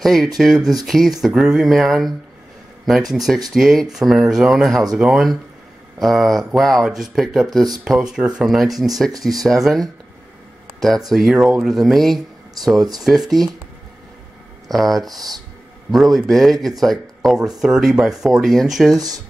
Hey YouTube, this is Keith, the Groovy Man, 1968 from Arizona. How's it going? Uh, wow, I just picked up this poster from 1967. That's a year older than me, so it's 50. Uh, it's really big. It's like over 30 by 40 inches.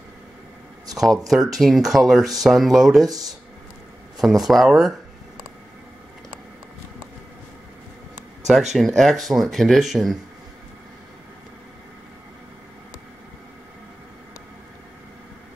It's called 13 Color Sun Lotus from the flower. It's actually in excellent condition.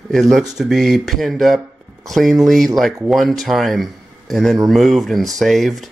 It looks to be pinned up cleanly like one time and then removed and saved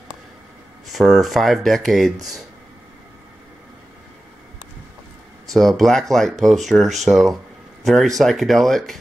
for five decades. It's a blacklight poster, so very psychedelic,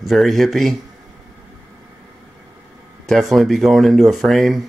very hippie. Definitely be going into a frame.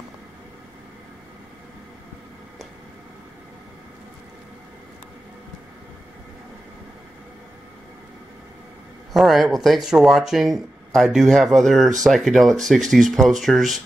Alright, well thanks for watching. I do have other psychedelic 60s posters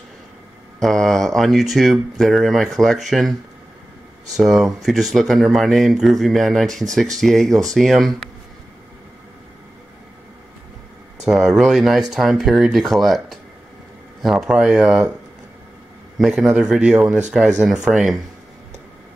uh, on YouTube that are in my collection. So if you just look under my name, Groovy Man 1968, you'll see them. It's a really nice time period to collect. And I'll probably uh, make another video when this guy's in a frame.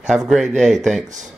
Have a great day. Thanks.